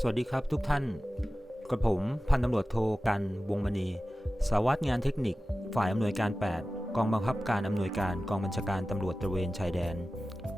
สวัสดีครับทุกท่านกระผมพันตำรวจโทกันวงมณี สาวัตรงานเทคนิค ฝ่ายอำนวยการ 8 กองบังคับการอำนวยการกองบัญชาการตำรวจตระเวนชายแดน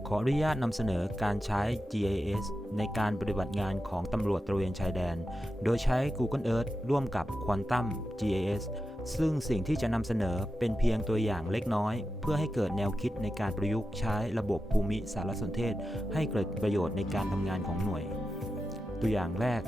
ขออนุญาตนำเสนอการใช้ GIS ในการปฏิบัติงานของตำรวจตระเวนชายแดน โดยใช้ Google Earth ร่วมกับ Quantum GIS ซึ่งสิ่งที่จะนำเสนอเป็นเพียงตัวอย่างเล็กน้อย เพื่อให้เกิดแนวคิดในการประยุกต์ใช้ระบบภูมิสารสนเทศ ให้เกิดประโยชน์ในการทำงานของหน่วย ตัวอย่างแรก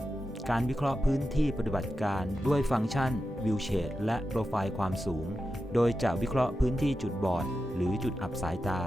การวิเคราะห์พื้นที่ปฏิบัติการด้วยฟังก์ชัน View Shade และโปรไฟล์ความสูง โดยจะวิเคราะห์พื้นที่จุดบอด หรือจุดอับสายตา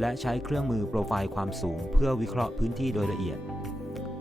และใช้เครื่องมือโปรไฟล์ความสูง เพื่อวิเคราะห์พื้นที่โดยละเอียด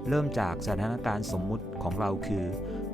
เริ่มจากสถานการณ์สมมุติของเราคือ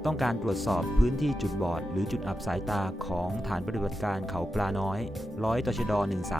ต้องการตรวจสอบพื้นที่จุดบอด หรือจุดอับสายตาของฐานปฏิบัติการเขาปลาน้อยร้อยตชด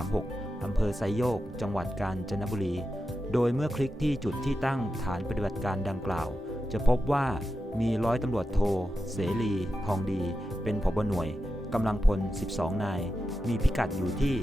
136อำเภอไซโยก จังหวัดกาญจนบุรี โดยเมื่อคลิกที่จุดที่ตั้งฐานปฏิบัติการดังกล่าว จะพบว่ามีร้อยตำรวจโท เสรีทองดี เป็นผบหน่วยกำลังพล 12 นาย มีพิกัดอยู่ที่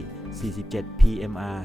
47 PMR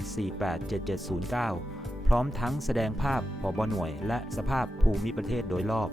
487709 พร้อมทั้งแสดงภาพผบหน่วย และสภาพภูมิประเทศโดยรอบ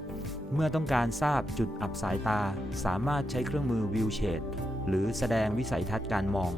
เมื่อต้องการทราบจุดอับสายตา สามารถใช้เครื่องมือวิวเชดหรือแสดงวิสัยทัศน์การมอง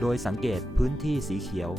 โดยสังเกตพื้นที่สีเขียว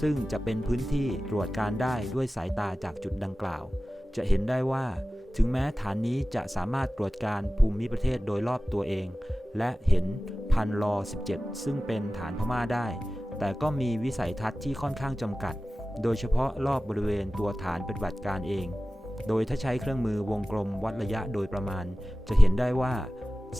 ซึ่งจะเป็นพื้นที่ตรวจการได้ด้วยสายตาจากจุดดังกล่าว จะเห็นได้ว่า ถึงแม้ฐานนี้จะสามารถตรวจการภูมิประเทศโดยรอบตัวเอง และเห็นพันลอ 17 ซึ่งเป็นฐานพม่าได้ แต่ก็มีวิสัยทัศน์ที่ค่อนข้างจำกัด โดยเฉพาะรอบบริเวณตัวฐานปฏิบัติการเอง โดยถ้าใช้เครื่องมือวงกลมวัดระยะโดยประมาณ จะเห็นได้ว่า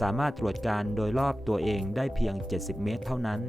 สามารถตรวจการโดยรอบตัวเองได้เพียง 70 เมตร เท่านั้น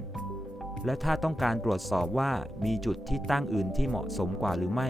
และถ้าต้องการตรวจสอบว่ามีจุดที่ตั้งอื่นที่เหมาะสมกว่าหรือไม่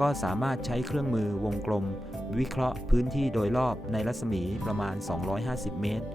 ก็สามารถใช้เครื่องมือวงกลม วิเคราะห์พื้นที่โดยรอบในรัศมีประมาณ 250 เมตร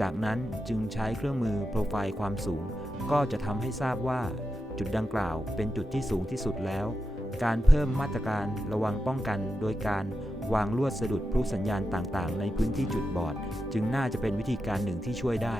จากนั้นจึงใช้เครื่องมือโปรไฟล์ความสูง ก็จะทำให้ทราบว่าจุดดังกล่าวเป็นจุดที่สูงที่สุดแล้ว การเพิ่มมาตรการระวังป้องกัน โดยการวางลวดสะดุดพลุสัญญาณต่างๆ ในพื้นที่จุดบอด จึงน่าจะเป็นวิธีการหนึ่งที่ช่วยได้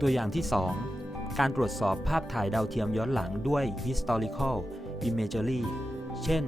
ตัวอย่างที่ 2 การตรวจสอบภาพถ่ายดาวเทียมย้อนหลังด้วย historical imagery เช่น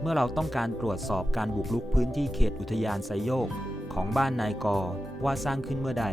เมื่อเราต้องการตรวจสอบการบุกรุกพื้นที่เขตอุทยานไซโยก ของบ้านนายกอว่าสร้างขึ้นเมื่อใด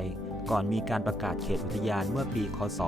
ก่อนมีการประกาศเขตอุทยานเมื่อปี คศ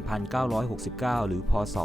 1969 หรือ พศ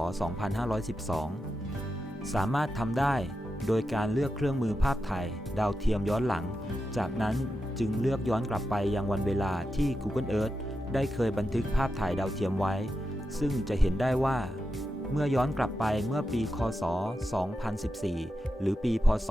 2512 สามารถทำได้โดยการเลือกเครื่องมือภาพถ่ายดาวเทียมย้อนหลัง จากนั้นจึงเลือกย้อนกลับไปยังวันเวลาที่ Google Earth ได้เคยบันทึกภาพถ่ายดาวเทียมไว้ ซึ่งจะเห็นได้ว่า เมื่อย้อนกลับไปเมื่อปีคศ 2014 หรือปีพศ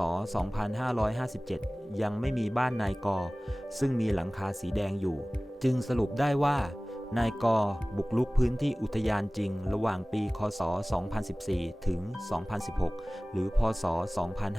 2557 ยังไม่มีบ้านนายกอซึ่งมีหลังคาสีแดงอยู่ จึงสรุปได้ว่านายกบุกรุกพื้นที่อุทยานจริง ระหว่างปี คศ 2014 ถึง 2016 หรือ พศ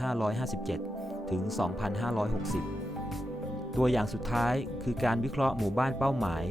2557 ถึง 2560 ตัวอย่างสุดท้ายคือการวิเคราะห์หมู่บ้านเป้าหมาย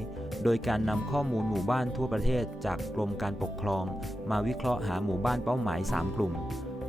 โดยการนำข้อมูลหมู่บ้านทั่วประเทศจากกรมการปกครอง มาวิเคราะห์หาหมู่บ้านเป้าหมาย 3 กลุ่ม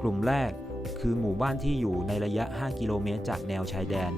กลุ่มแรก คือหมู่บ้านที่อยู่ในระยะ 5 กิโลเมตรจากแนวชายแดน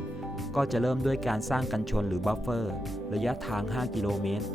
ก็จะเริ่มด้วยการสร้างกันชนหรือบัฟเฟอร์ระยะทาง 5 กิโลเมตร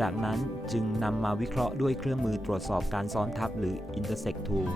จากนั้นจึงนำมาวิเคราะห์ด้วยเครื่องมือตรวจสอบการซ้อนทับหรือ intersect tool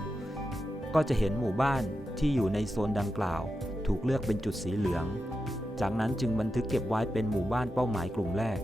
ก็จะเห็นหมู่บ้านที่อยู่ในโซนดังกล่าว ถูกเลือกเป็นจุดสีเหลือง จากนั้นจึงบันทึกเก็บไว้เป็นหมู่บ้านเป้าหมายกลุ่มแรก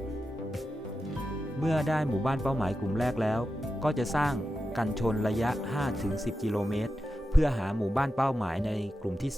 เมื่อได้หมู่บ้านเป้าหมายกลุ่มแรกแล้ว ก็จะสร้างกันชนระยะ 5-10 กิโลเมตร เพื่อหาหมู่บ้านเป้าหมายในกลุ่มที่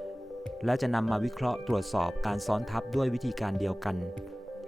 2 และจะนำมาวิเคราะห์ตรวจสอบการซ้อนทับด้วยวิธีการเดียวกัน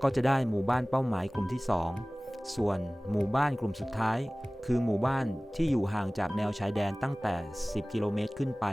ก็จะได้หมู่บ้านเป้าหมายกลุ่มที่ 2 ส่วนหมู่บ้านกลุ่มสุดท้าย คือหมู่บ้านที่อยู่ห่างจากแนวชายแดนตั้งแต่ 10 กิโลเมตรขึ้นไป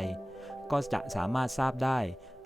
ก็จะสามารถทราบได้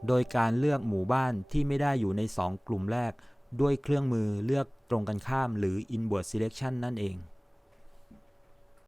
โดยการเลือกหมู่บ้านที่ไม่ได้อยู่ใน 2 กลุ่มแรก ด้วยเครื่องมือเลือกตรงกันข้ามหรือ inward selection นั่นเอง